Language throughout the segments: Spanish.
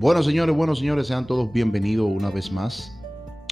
Bueno, señores, bueno, señores, sean todos bienvenidos una vez más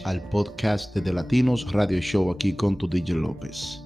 al podcast de Latinos Radio Show aquí con tu DJ López.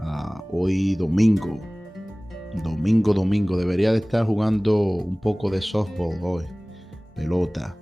Ah, hoy domingo, domingo, domingo, debería de estar jugando un poco de softball hoy, pelota,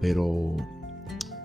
pero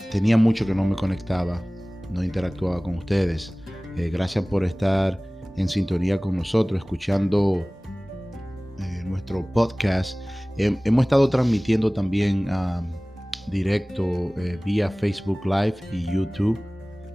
tenía mucho que no me conectaba, no interactuaba con ustedes. Eh, gracias por estar en sintonía con nosotros, escuchando nuestro podcast hemos estado transmitiendo también directo eh, vía Facebook Live y YouTube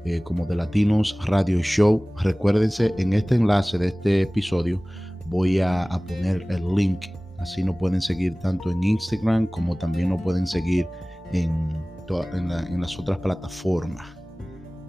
eh, como de Latinos Radio Show. Recuérdense, en este enlace de este episodio voy a, poner el link. Así nos pueden seguir tanto en Instagram como también nos pueden seguir en, en las otras plataformas.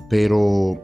Pero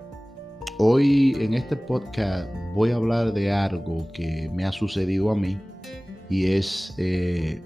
hoy en este podcast voy a hablar de algo que me ha sucedido a mí y es eh,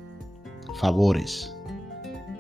favores.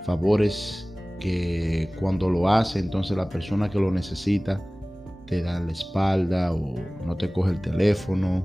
Favores que cuando lo hace, entonces la persona que lo necesita te da la espalda o no te coge el teléfono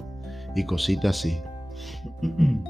y cositas así.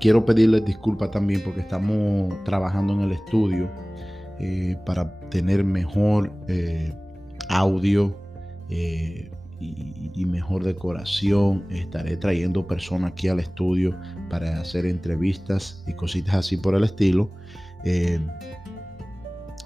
Quiero pedirles disculpas también porque estamos trabajando en el estudio eh, para tener mejor eh, audio, y, mejor decoración. Estaré trayendo personas aquí al estudio para hacer entrevistas y cositas así por el estilo. Eh,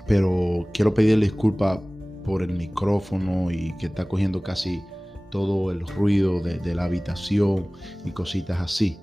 pero quiero pedirle disculpas por el micrófono y que está cogiendo casi todo el ruido de, la habitación y cositas así.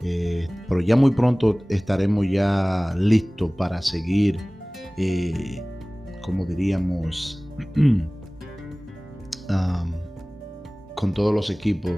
Eh, pero ya muy pronto estaremos ya listos para seguir, eh, como diríamos, um, con todos los equipos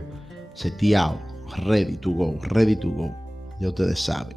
seteados, ready to go, ready to go. Ya ustedes saben.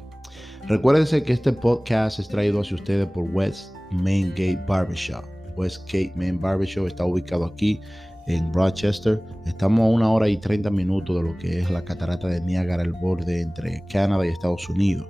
Recuérdense que este podcast es traído hacia ustedes por West Main Gate Barbershop. West Gate Main Barbershop está ubicado aquí en Rochester. Estamos a una hora y 30 minutos de lo que es la catarata de Niágara, el borde entre Canadá y Estados Unidos.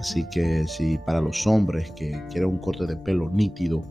Así que si para los hombres que quieren un corte de pelo nítido,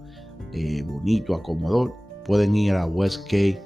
eh, bonito, acomodador, pueden ir a Westgate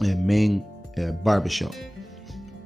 Main eh, Barbershop,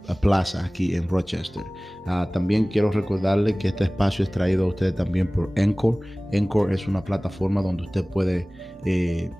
la plaza aquí en Rochester. Ah, también quiero recordarle que este espacio es traído a ustedes también por Encore. Encore es una plataforma donde usted puede eh,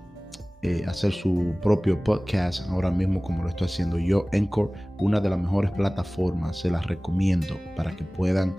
eh, hacer su propio podcast ahora mismo como lo estoy haciendo yo. Encore, una de las mejores plataformas, se las recomiendo para que puedan,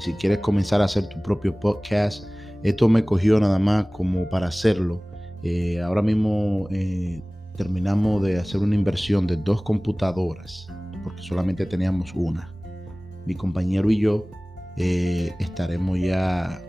si quieres comenzar a hacer tu propio podcast, esto me cogió nada más como para hacerlo. ahora mismo terminamos de hacer una inversión de dos computadoras, porque solamente teníamos una. Mi compañero y yo eh, estaremos ya...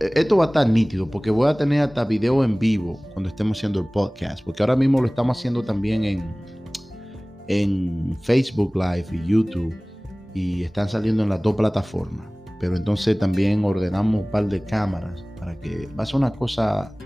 E, esto va a estar nítido porque voy a tener hasta video en vivo cuando estemos haciendo el podcast, porque ahora mismo lo estamos haciendo también en, en Facebook Live y YouTube y están saliendo en las dos plataformas. Pero entonces también ordenamos un par de cámaras para que va a ser una cosa,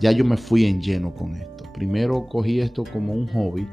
ya yo me fui en lleno con esto primero cogí esto como un hobby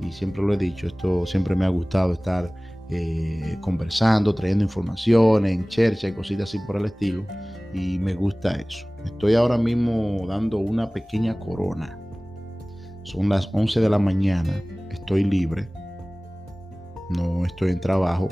y siempre lo he dicho, esto siempre me ha gustado estar eh, conversando, trayendo información en chercha y cositas así por el estilo y me gusta eso. Estoy ahora mismo dando una pequeña corona. Son las 11 de la mañana, estoy libre, no estoy en trabajo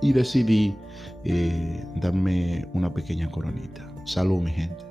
y decidí eh, darme una pequeña coronita. Salud mi gente.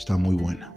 Está muy buena.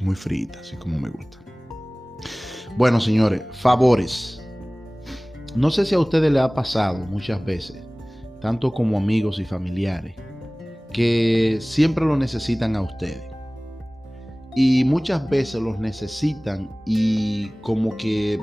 Muy frita, así como me gusta. Bueno, señores, favores. No sé si a ustedes les ha pasado muchas veces, tanto como amigos y familiares, que siempre lo necesitan a ustedes. Y muchas veces los necesitan y como que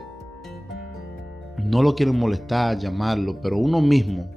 no lo quieren molestar, llamarlo, pero uno mismo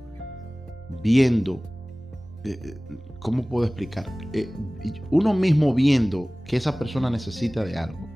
viendo eh, eh, ¿cómo puedo explicar? Eh, uno mismo viendo que esa persona necesita de algo,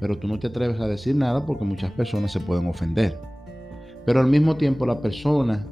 pero tú no te atreves a decir nada porque muchas personas se pueden ofender. Pero al mismo tiempo la persona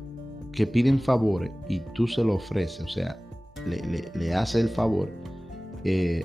que piden favores y tú se lo ofreces, o sea, le, le, hace el favor,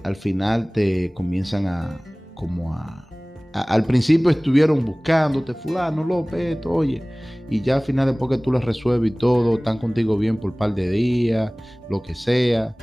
al final te comienzan a como a al principio estuvieron buscándote, fulano, López, esto, oye, y ya al final después que tú les resuelves y todo, están contigo bien por un par de días, lo que sea,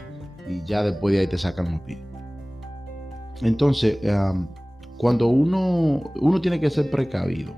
y ya después de ahí te sacan los pies. Entonces, cuando uno, uno tiene que ser precavido,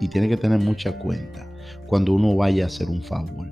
y tiene que tener mucha cuenta cuando uno vaya a hacer un favor.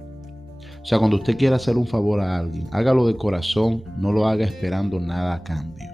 O sea, cuando usted quiera hacer un favor a alguien, hágalo de corazón, no lo haga esperando nada a cambio.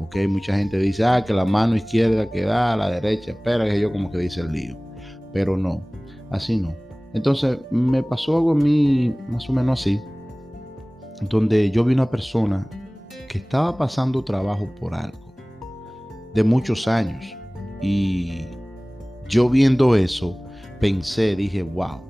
Ok, mucha gente dice, ah, que la mano izquierda que da, la derecha espera, que yo como que dice el lío. Pero no, así no. Entonces me pasó algo a mí más o menos así, donde yo vi una persona que estaba pasando trabajo por algo de muchos años. Y yo viendo eso, pensé, dije, wow,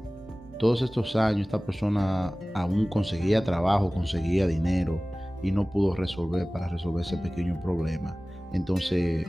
todos estos años esta persona aún conseguía trabajo, conseguía dinero y no pudo resolver para resolver ese pequeño problema. Entonces,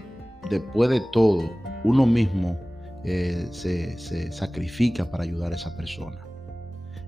después de todo, uno mismo eh, se, sacrifica para ayudar a esa persona.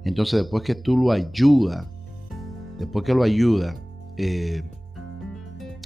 Entonces, después que tú lo ayudas, después que lo ayuda, eh,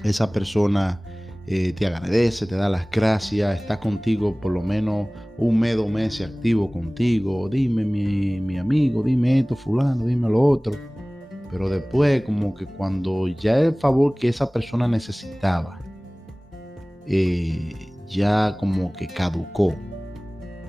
esa persona eh, te agradece, te da las gracias, está contigo por lo menos un mes, dos meses activo contigo. Dime, mi, amigo, dime esto, fulano, dime lo otro. Pero después, como que cuando ya el favor que esa persona necesitaba, eh, ya como que caducó,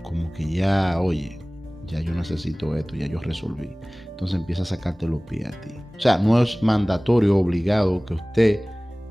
como que ya, oye, ya yo necesito esto, ya yo resolví. Entonces empieza a sacarte los pies a ti. O sea, no es mandatorio, obligado que usted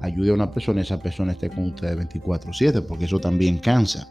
ayude a una persona y esa persona esté con usted 24/7, porque eso también cansa.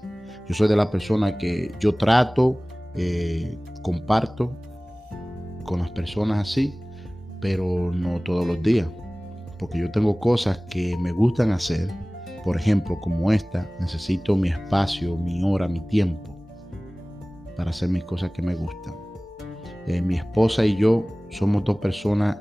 Yo soy de la persona que yo trato, eh, comparto con las personas así, pero no todos los días, porque yo tengo cosas que me gustan hacer, por ejemplo, como esta, necesito mi espacio, mi hora, mi tiempo para hacer mis cosas que me gustan. Eh, mi esposa y yo somos dos personas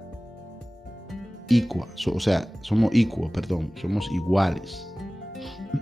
o sea, somos equal, perdón, somos iguales.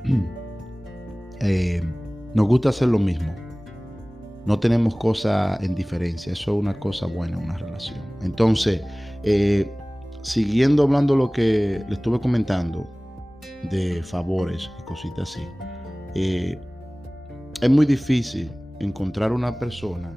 Eh, nos gusta hacer lo mismo. No tenemos cosas en diferencia. Eso es una cosa buena en una relación. Entonces, eh, siguiendo hablando lo que le estuve comentando de favores y cositas así, eh, es muy difícil encontrar una persona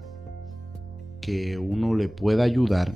que uno le pueda ayudar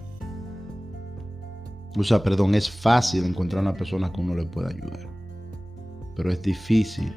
o sea, perdón, es fácil encontrar una persona que uno le pueda ayudar. Pero es difícil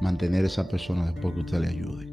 mantener a esa persona después que usted le ayude.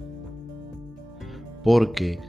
Porque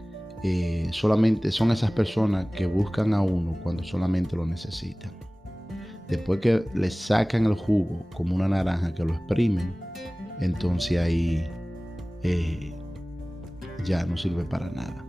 eh, solamente son esas personas que buscan a uno cuando solamente lo necesitan. Después que le sacan el jugo como una naranja que lo exprimen, entonces ahí eh, ya no sirve para nada.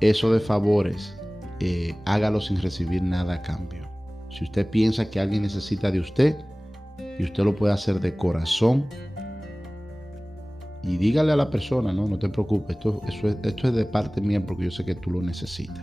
Eso de favores eh, hágalo sin recibir nada a cambio. Si usted piensa que alguien necesita de usted y usted lo puede hacer de corazón, y dígale a la persona, no, no te preocupes, esto, esto es de parte mía porque yo sé que tú lo necesitas.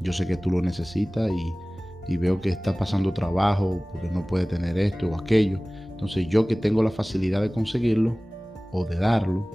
Yo sé que tú lo necesitas y, y veo que está pasando trabajo porque no puede tener esto o aquello. Entonces yo que tengo la facilidad de conseguirlo o de darlo,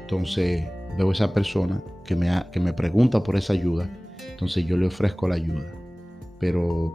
entonces veo a esa persona que me, que me pregunta por esa ayuda, entonces yo le ofrezco la ayuda. Pero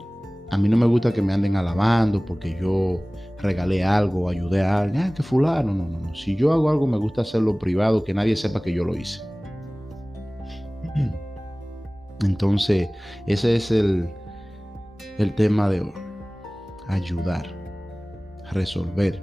a mí no me gusta que me anden alabando porque yo regalé algo, ayudé a alguien, ah, que fulano, no, no, no. Si yo hago algo me gusta hacerlo privado, que nadie sepa que yo lo hice. Entonces, ese es el, el tema de hoy. Ayudar, resolver,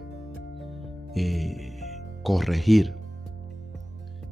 eh, corregir,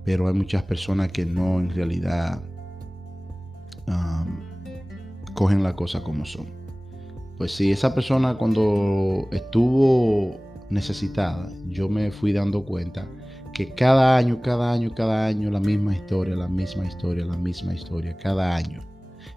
pero hay muchas personas que no en realidad cogen la cosa como son. Pues si esa persona cuando estuvo necesitada, yo me fui dando cuenta que cada año, cada año, cada año la misma historia, la misma historia, la misma historia, cada año.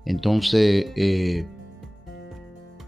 Entonces eh,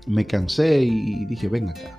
me cansé y dije, ven acá,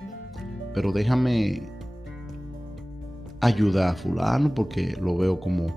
pero déjame ayudar a fulano porque lo veo como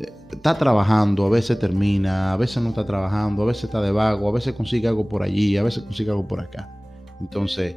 eh, está trabajando, a veces termina, a veces no está trabajando, a veces está de vago, a veces consigue algo por allí, a veces consigue algo por acá. Entonces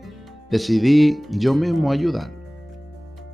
decidí yo mismo ayudar.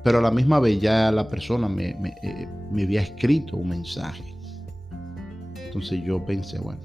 Pero a la misma vez ya la persona me, me, eh, me había escrito un mensaje. Entonces yo pensé, bueno,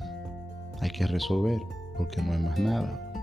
hay que resolver porque no hay más nada.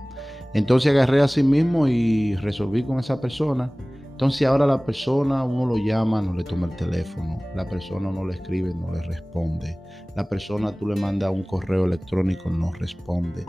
Entonces agarré a sí mismo y resolví con esa persona entonces ahora la persona, uno lo llama, no le toma el teléfono, la persona no le escribe, no le responde, la persona tú le mandas un correo electrónico, no responde.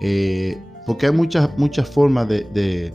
Eh, porque hay muchas, muchas formas de,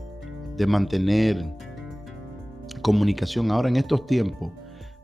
mantener comunicación. Ahora en estos tiempos,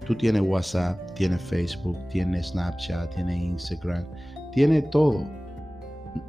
tú tienes WhatsApp, tienes Facebook, tienes Snapchat, tienes Instagram, tienes todo.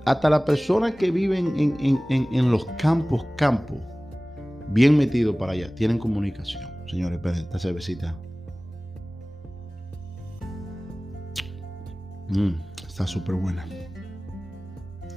Hasta las personas que viven en, los campos, campos, bien metidos para allá, tienen comunicación. Señores, esta cervecita. Mm, está súper buena.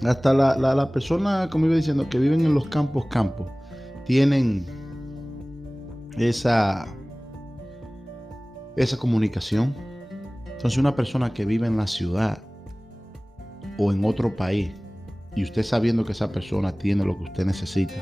Hasta la, la, persona, como iba diciendo, que viven en los campos, campos, tienen esa, esa comunicación. Entonces una persona que vive en la ciudad o en otro país y usted sabiendo que esa persona tiene lo que usted necesita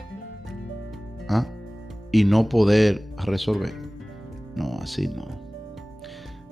¿ah? y no poder resolver. No, así no.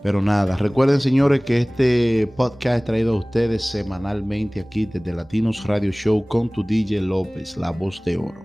Pero nada, recuerden señores que este podcast es traído a ustedes semanalmente aquí desde Latinos Radio Show con tu DJ López, la voz de oro.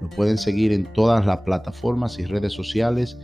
Lo pueden seguir en todas las plataformas y redes sociales,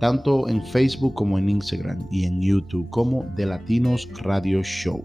tanto en Facebook como en Instagram y en YouTube como The Latinos Radio Show.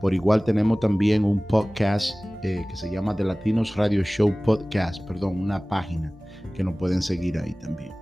Por igual tenemos también un podcast eh, que se llama The Latinos Radio Show Podcast, perdón, una página que nos pueden seguir ahí también.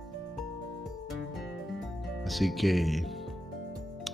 Así que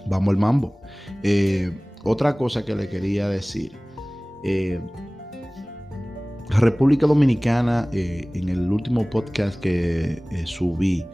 vamos al mambo. Eh, otra cosa que le quería decir. Eh, República Dominicana, eh, en el último podcast que subí,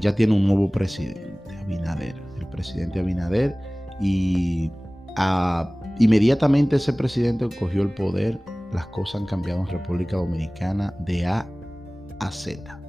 ya tiene un nuevo presidente, Abinader. El presidente Abinader. Y inmediatamente ese presidente cogió el poder. Las cosas han cambiado en República Dominicana de A a Z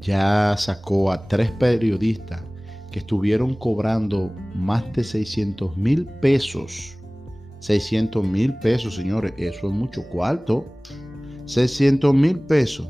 ya sacó a tres periodistas que estuvieron cobrando más de 600 mil pesos. 600 mil pesos, señores, eso es mucho cuarto. 600 mil pesos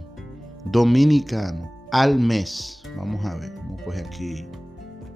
dominicanos al mes. Vamos a ver, vamos coger aquí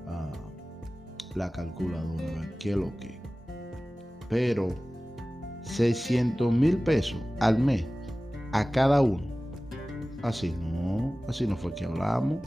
ah, la calculadora, a qué es lo que. Pero 600 mil pesos al mes a cada uno. Así no, así no fue que hablamos.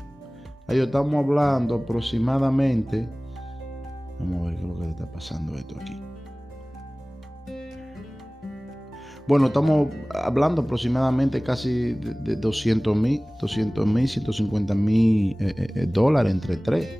Ahí estamos hablando aproximadamente. Vamos a ver qué es lo que está pasando esto aquí. Bueno, estamos hablando aproximadamente casi de, 200 mil, 200 mil, 150 mil eh, eh, eh, dólares entre tres.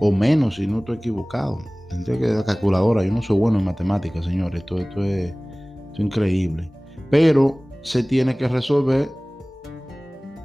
O menos, si no estoy equivocado. Tendría que la calculadora. Yo no soy bueno en matemáticas, señores. Esto, esto, es, esto es increíble. Pero se tiene que resolver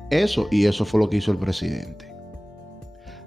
eso y eso fue lo que hizo el presidente.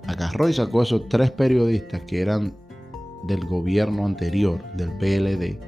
Agarró y sacó esos tres periodistas que eran del gobierno anterior, del PLD,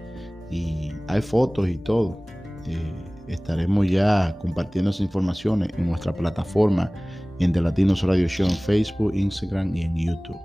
y hay fotos y todo. Eh, estaremos ya compartiendo esas informaciones en nuestra plataforma en The Latinos Radio Show en Facebook, Instagram y en YouTube.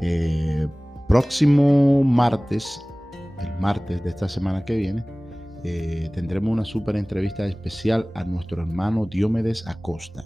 Eh, próximo martes, el martes de esta semana que viene, eh, tendremos una super entrevista especial a nuestro hermano Diomedes Acosta.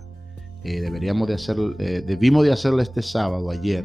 Eh, deberíamos de hacer, eh, debimos de hacerlo este sábado, ayer,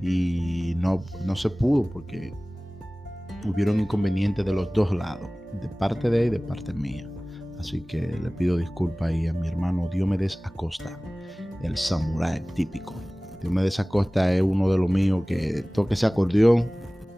y no, no se pudo porque hubieron inconvenientes de los dos lados, de parte de él y de parte mía. Así que le pido disculpas ahí a mi hermano Diomedes Acosta, el samurái típico. Diomedes Acosta es uno de los míos que toque ese acordeón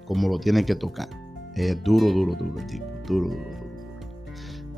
como lo tiene que tocar. Es duro, duro, duro el tipo, duro, duro.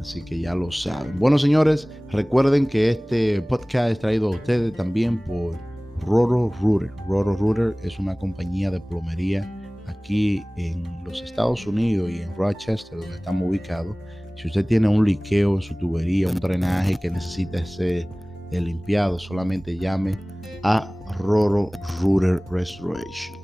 Así que ya lo saben. Bueno, señores, recuerden que este podcast es traído a ustedes también por Roro Router. Roro Router es una compañía de plomería aquí en los Estados Unidos y en Rochester, donde estamos ubicados. Si usted tiene un liqueo en su tubería, un drenaje que necesita ser limpiado, solamente llame a Roro Router Restoration.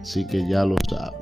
Así que ya lo saben.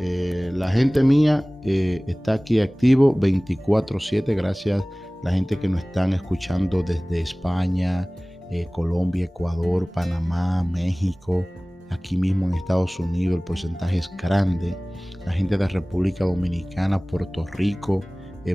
Eh, la gente mía eh, está aquí activo 24/7 gracias a la gente que nos están escuchando desde España, eh, Colombia, Ecuador, Panamá, México, aquí mismo en Estados Unidos el porcentaje es grande. La gente de República Dominicana, Puerto Rico,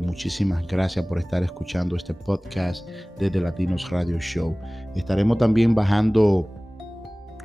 muchísimas gracias por estar escuchando este podcast desde Latinos Radio Show. Estaremos también bajando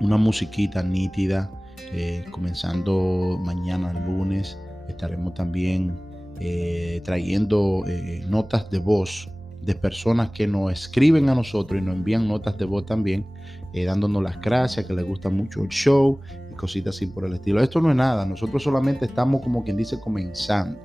una musiquita nítida eh, comenzando mañana lunes, estaremos también eh, trayendo eh, notas de voz de personas que nos escriben a nosotros y nos envían notas de voz también, dándonos las gracias, que les gusta mucho el show y cositas así por el estilo. Esto no es nada, nosotros solamente estamos como quien dice comenzando.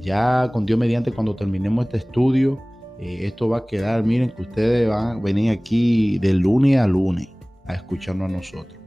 Ya con Dios mediante, cuando terminemos este estudio, esto va a quedar, miren que ustedes van a venir aquí de lunes a lunes a escucharnos a nosotros.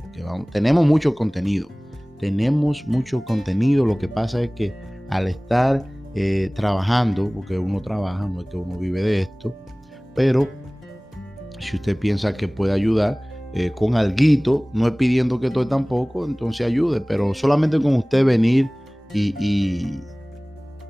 Tenemos mucho contenido. Tenemos mucho contenido. Lo que pasa es que al estar eh, trabajando, porque uno trabaja, no es que uno vive de esto, pero si usted piensa que puede ayudar eh, con alguito, no es pidiendo que todo tampoco, entonces ayude, pero solamente con usted venir y,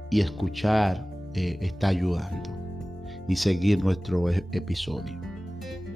y, escuchar eh, está ayudando y seguir nuestro e, episodio.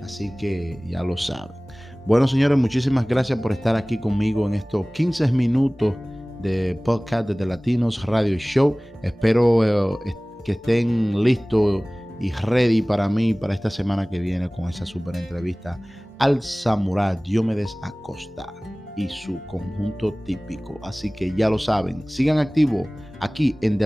Así que ya lo saben. Bueno, señores, muchísimas gracias por estar aquí conmigo en estos 15 minutos de podcast de Latinos Radio Show. Espero eh, que estén listos y ready para mí para esta semana que viene con esa super entrevista al Samurai Diomedes Acosta y su conjunto típico. Así que ya lo saben, sigan activos aquí en The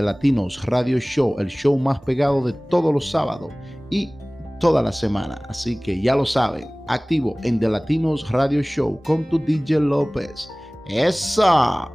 Latinos Radio Show, el show más pegado de todos los sábados y toda la semana. Así que ya lo saben, activo en The Latinos Radio Show con tu DJ López. ¡Esa!